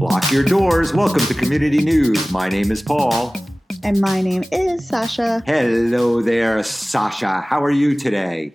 Lock your doors. Welcome to Community News. My name is Paul. And my name is Sasha. Hello there, Sasha. How are you today?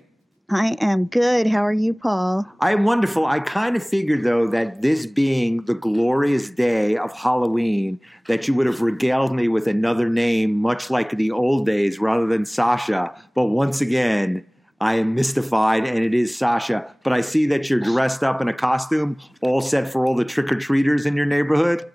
I am good. How are you, Paul? I'm wonderful. I kind of figured, though, that this being the glorious day of Halloween, that you would have regaled me with another name, much like the old days, rather than Sasha. But once again, I am mystified, and it is Sasha. But I see that you're dressed up in a costume, all set for all the trick or treaters in your neighborhood.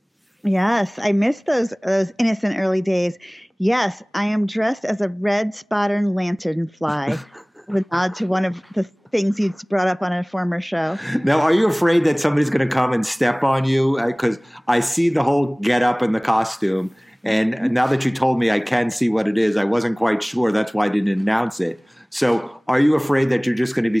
Yes, I miss those those innocent early days. Yes, I am dressed as a red spotted lanternfly, with a nod to one of the things you brought up on a former show. Now, are you afraid that somebody's going to come and step on you? Because I see the whole get up in the costume. And now that you told me I can see what it is, I wasn't quite sure. That's why I didn't announce it. So, are you afraid that you're just going to be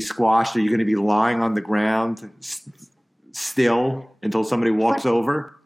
squashed? Are you going to be lying on the ground s- still until somebody walks over?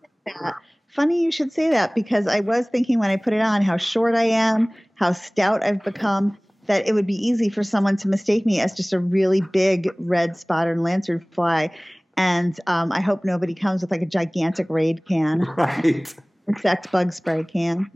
Funny you should say that because I was thinking when I put it on how short I am, how stout I've become, that it would be easy for someone to mistake me as just a really big red spotted lanternfly. And um, I hope nobody comes with like a gigantic raid can, Right. Insect bug spray can.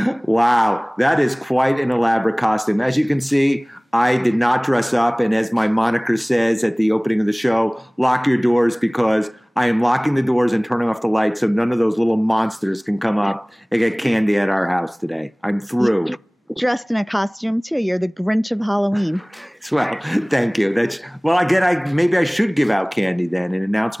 Wow, that is quite an elaborate costume. As you can see, I did not dress up, and as my moniker says at the opening of the show, lock your doors because I am locking the doors and turning off the lights so none of those little monsters can come up and get candy at our house today. I'm through. Dressed in a costume too. You're the Grinch of Halloween. Well, thank you. That's well. I get. I maybe I should give out candy then and announce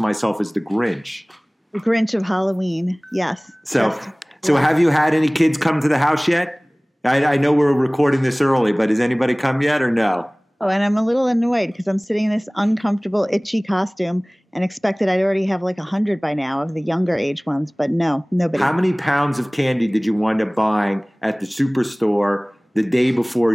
myself as the Grinch. Grinch of Halloween. Yes. So, Yes. so have you had any kids come to the house yet? I, I know we're recording this early, but has anybody come yet or no? Oh, and I'm a little annoyed because I'm sitting in this uncomfortable, itchy costume and expected I'd already have like a hundred by now of the younger age ones, but no, nobody. How many pounds of candy did you wind up buying at the superstore the day before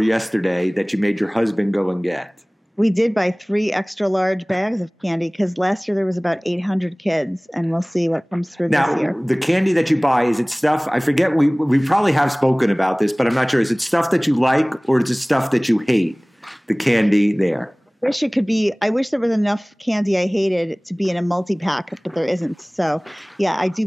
yesterday that you made your husband go and get? We did buy three extra large bags of candy because last year there was about 800 kids, and we'll see what comes through this Now, year. the candy that you buy is it stuff? I forget. We we probably have spoken about this, but I'm not sure. Is it stuff that you like or is it stuff that you hate? The candy there. I wish it could be. I wish there was enough candy I hated to be in a multi pack, but there isn't. So, yeah, I do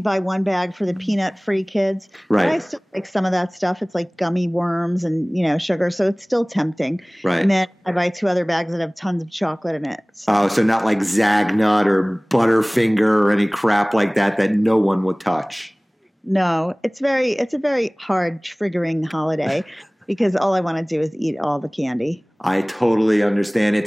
buy one bag for the peanut free kids. Right. But I still like some of that stuff. It's like gummy worms and you know sugar, so it's still tempting. Right. And then I buy two other bags that have tons of chocolate in it. So, Oh, so not like Zagnut or Butterfinger or any crap like that that no one would touch. no, it's very. It's a very hard triggering holiday because all I want to do is eat all the candy. I totally understand it.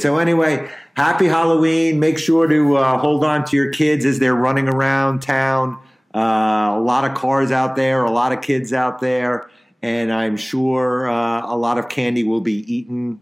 So anyway, happy Halloween. Make sure to uh, hold on to your kids as they're running around town. Uh, a lot of cars out there, a lot of kids out there, and I'm sure uh, a lot of candy will be eaten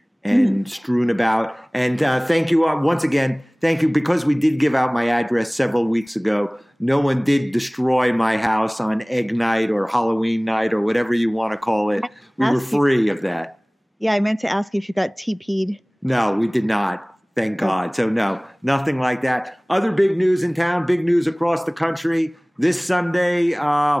and strewn about. And uh, thank you uh, once again. Thank you because we did give out my address several weeks ago. No one did destroy my house on egg night or Halloween night or whatever you want to call it. We were Ask you- free of that. Yeah, I meant to ask you if you got TP'd. No, we did not. Thank God. So, no, nothing like that. Other big news in town, big news across the country. This Sunday, uh,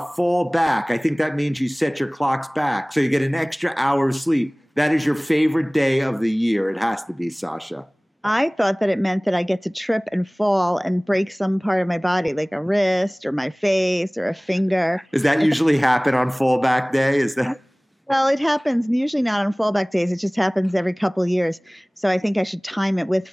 fall back. I think that means you set your clocks back. So you get an extra hour of sleep. That is your favorite day of the year. It has to be, Sasha. I thought that it meant that I get to trip and fall and break some part of my body, like a wrist or my face or a finger. Does that usually happen on fallback day? Is that Well, it happens usually not on fallback days. It just happens every couple of years. So I think I should time it with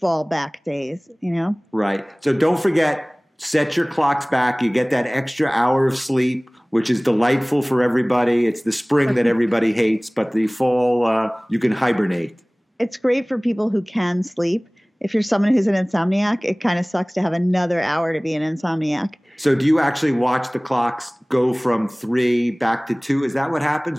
fallback days, you know? right? So don't forget, set your clocks back. You get that extra hour of sleep, which is delightful for everybody. It's the spring that everybody hates, but the fall, uh, you can hibernate. It's great for people who can sleep. If you're someone who's an insomniac, it kind of sucks to have another hour to be an insomniac. So do you actually watch the clocks go from three back to two? Is that what happens,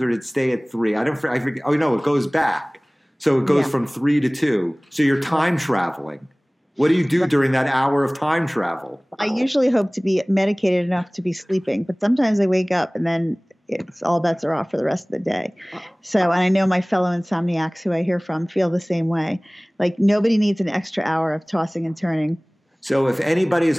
or did it stay at three? I don't. I forget. Oh no, it goes back. So it goes Yeah. from three to two. So you're time traveling. What do you do during that hour of time travel? I usually hope to be medicated enough to be sleeping, but sometimes I wake up and then it's all bets are off for the rest of the day. So, and I know my fellow insomniacs who I hear from feel the same way. Like nobody needs an extra hour of tossing and turning. So if anybody is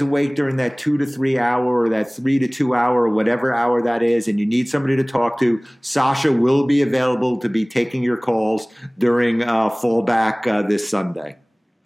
awake during that two to three hour or that three to two hour or whatever hour that is, and you need somebody to talk to, Sasha will be available to be taking your calls during uh, fallback uh, this Sunday.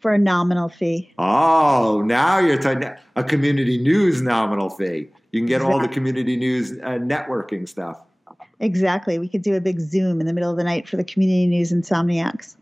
For a nominal fee. Oh, now you're talking a community news nominal fee. You can get all the community news uh, networking stuff. Exactly. We could do a big Zoom in the middle of the night for the community news insomniacs.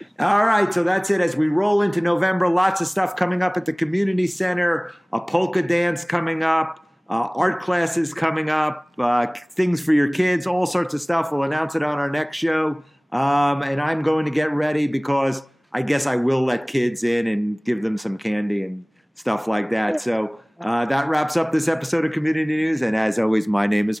All right, so that's it. As we roll into November, lots of stuff coming up at the community center. A polka dance coming up, uh, art classes coming up, uh, things for your kids, all sorts of stuff. We'll announce it on our next show. Um, and I'm going to get ready because I guess I will let kids in and give them some candy and stuff like that. So uh, that wraps up this episode of Community News. And as always, my name is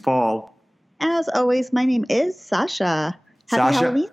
Paul. As always, my name is Sasha. Happy Sasha. Halloween.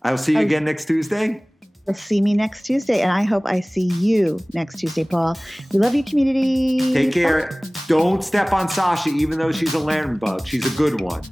I'll see you again next Tuesday. See me next Tuesday, and I hope I see you next Tuesday, Paul. We love you, community. Take care. Don't step on Sasha, even though she's a land bug. She's a good one.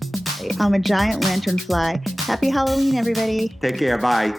I'm a giant lantern fly. Happy Halloween, everybody. Take care. Bye.